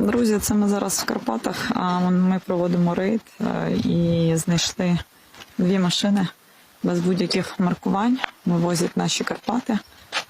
Друзі, це ми зараз в Карпатах. А ми проводимо рейд е, і знайшли дві машини без будь-яких маркувань. Вивозять наші Карпати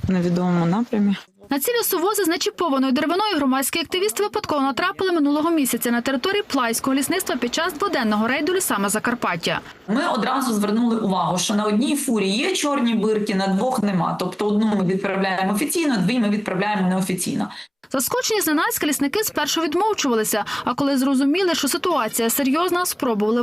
в невідомому напрямі. На ці лісовози з нечіпованою деревиною громадські активісти випадково натрапили минулого місяця на території Плайського лісництва під час дводенного рейду лісами Закарпаття. Ми одразу звернули увагу, що на одній фурі є чорні бирки, на двох нема. Тобто одну ми відправляємо офіційно, дві ми відправляємо неофіційно. Заскочені зненацька лісники спершу відмовчувалися, а коли зрозуміли, що ситуація серйозна, спробували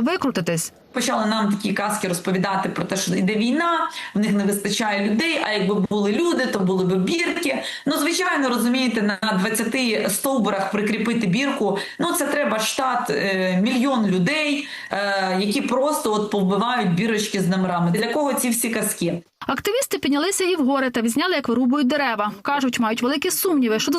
викрутитись. Почали нам такі казки розповідати про те, що йде війна, в них не вистачає людей. А якби були люди, то були б бірки. Ну, звичайно, розумієте, на 20 стовбурах прикріпити бірку. Ну це треба штат е, мільйон людей, е, які просто от повбивають бірочки з номерами. Для кого ці всі казки? Активісти піднялися і в гори та відзняли, як вирубують дерева. кажуть, мають великі сумніви щодо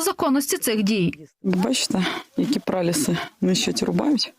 законності цих дій. Бачите, які праліси нищать рубають.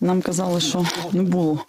Нам казали, що не було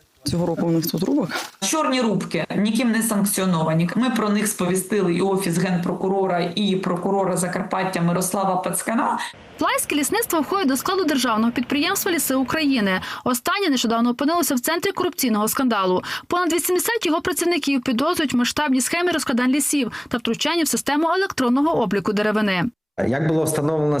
цього року в них тут рубок. Чорні рубки ніким не санкціоновані. Ми про них сповістили і офіс генпрокурора, і прокурора Закарпаття Мирослава Пацкана. Плайське лісництво входить до складу державного підприємства Ліси України. Останнє нещодавно опинилося в центрі корупційного скандалу. Понад 80 його працівників підозрюють в масштабній схемі розкрадань лісів та втручання в систему електронного обліку деревини. Як було встановлено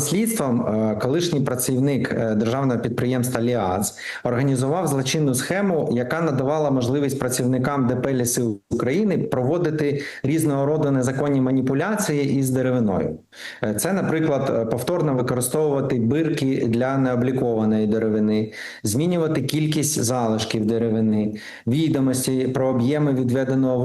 слідством, е, колишній працівник е, державного підприємства Ліац організував злочинну схему, яка надавала можливість працівникам ДП «Ліси України проводити різного роду незаконні маніпуляції із деревиною. Е, Це, наприклад, повторно використовувати бирки для необлікованої деревини, змінювати кількість залишків деревини, відомості про об'єми відведеного в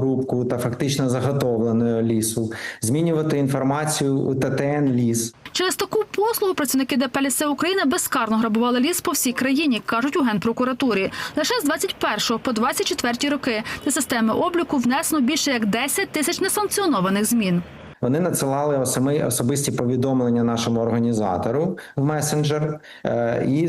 рубку та фактично заготовленого лісу, змінювати інформацію у ТТН ліс. Через таку послугу працівники ДП «Ліси України безкарно грабували ліс по всій країні, кажуть у генпрокуратурі. Лише з 21 по 24 роки до системи обліку внесено більше як 10 тисяч несанкціонованих змін. Вони надсилали особисті повідомлення нашому організатору в месенджер е, і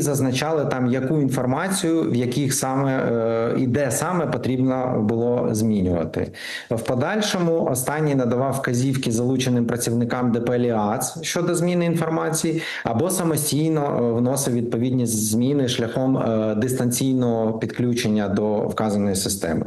зазначали там, яку інформацію, в яких саме е, і де саме потрібно було змінювати. В подальшому останній надавав вказівки залученим працівникам ДП «Ліац» щодо зміни інформації, або самостійно е, вносив відповідні зміни шляхом дистанційного підключення до вказаної системи.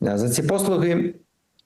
За ці послуги.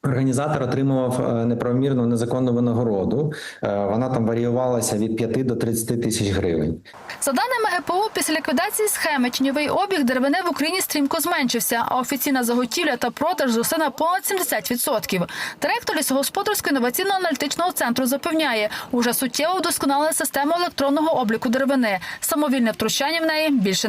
Організатор отримував е, неправомірну незаконну винагороду. Е, Вона там варіювалася від 5 до 30 тисяч гривень. За даними ГПУ, після ліквідації схеми тіньовий обіг деревини в Україні стрімко зменшився, а офіційна заготівля та продаж зросли на понад 70%. Директор лісогосподарського інноваційно-аналітичного центру запевняє, уже суттєво вдосконалена система електронного обліку деревини. Самовільне втручання в неї більше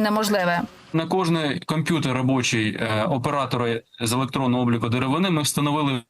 неможливе. На кожний комп'ютер робочий е, оператора з електронного обліку деревини ми встановили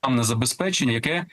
програмне забезпечення, яке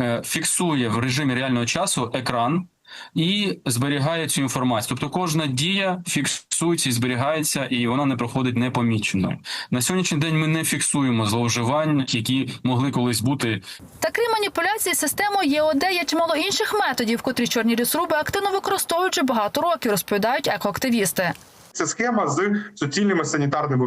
е, фіксує в режимі реального часу екран і зберігає цю інформацію. Тобто кожна дія фіксується і зберігається, і вона не проходить непомічено. На сьогоднішній день ми не фіксуємо зловживань, які могли колись бути Та маніпуляції системою ЄОД є чимало інших методів, котрі чорні лісруби активно використовують багато років, розповідають екоактивісти. Це схема з суцільними санітарними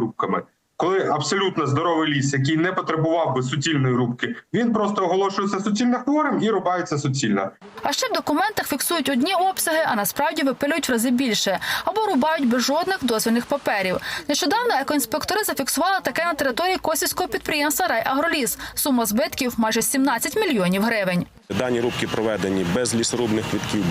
рубками. Коли абсолютно здоровий ліс, який не потребував би суцільної рубки, він просто оголошується суцільно хворим і рубається суцільно. А ще в документах фіксують одні обсяги, а насправді випилюють в рази більше або рубають без жодних дозвільних паперів. Нещодавно екоінспектори зафіксували таке на території косівського підприємства «Райагроліс». Сума збитків майже 17 мільйонів гривень. Дані рубки проведені без лісорубних квитків,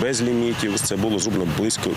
без лімітів. Це було зроблено близько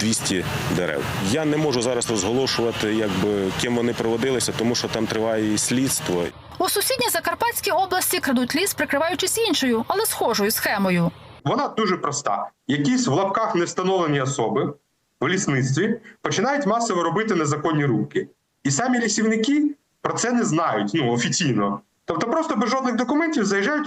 200 дерев. Я не можу зараз розголошувати, якби ким вони проводилися, тому що там триває і слідство. У сусідній Закарпатській області крадуть ліс, прикриваючись іншою, але схожою схемою. Вона дуже проста. Якісь в лапках не встановлені особи в лісництві починають масово робити незаконні рубки. І самі лісівники про це не знають ну, офіційно. Тобто просто без жодних документів заїжджають,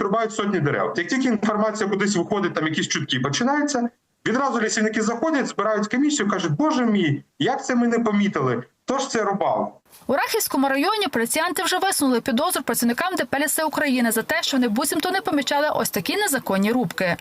рубають сотні дерев. Як тільки інформація кудись виходить, там якісь чутки починаються, відразу лісівники заходять, збирають комісію, кажуть, боже мій, як це ми не помітили? Хто ж це рубав? У Рахівському районі поліціянти вже висунули підозру працівникам ДП «Ліси України за те, що вони буцімто не помічали ось такі незаконні рубки.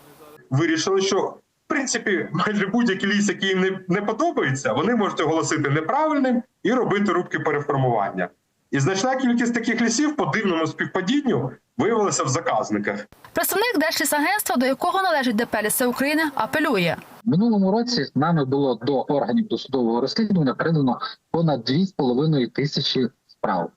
Вирішили, що в принципі майже будь-який ліс, який їм не, не подобається, вони можуть оголосити неправильним і робити рубки переформування. І значна кількість таких лісів по дивному співпадінню виявилася в заказниках. Представник Держлісагентства, до якого належить ДП «Ліси України, апелює. Минулому році нами було до органів досудового розслідування передано понад 2,5 тисячі справ.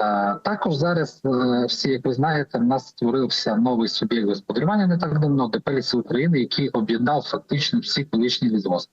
Е, Також зараз е, всі, як ви знаєте, в нас створився новий суб'єкт господарювання не так давно ДП «Ліси України, який об'єднав фактично всі колишні лісгоспи.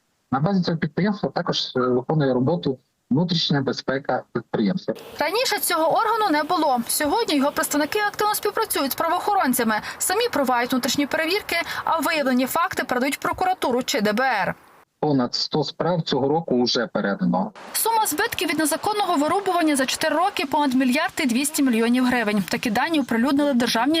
На базі цього підприємства також е, виконує роботу внутрішня безпека підприємства. Раніше цього органу не було. Сьогодні його представники активно співпрацюють з правоохоронцями, самі проводять внутрішні перевірки, а виявлені факти передають в прокуратуру чи ДБР. Понад 100 справ цього року вже передано. Сума збитків від незаконного вирубування за 4 роки понад мільярд і 200 мільйонів гривень. Такі дані оприлюднили державні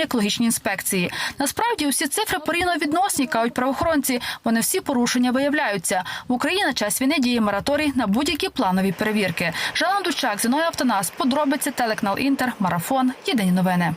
екологічні інспекції. Насправді усі цифри порівняно відносні, кажуть правоохоронці. Вони всі порушення виявляються. В Україні на час війни діє мораторій на будь-які планові перевірки. Жанна Дучак, Зіною Автонас, подробиці телеканал Інтер, марафон. Єдині новини.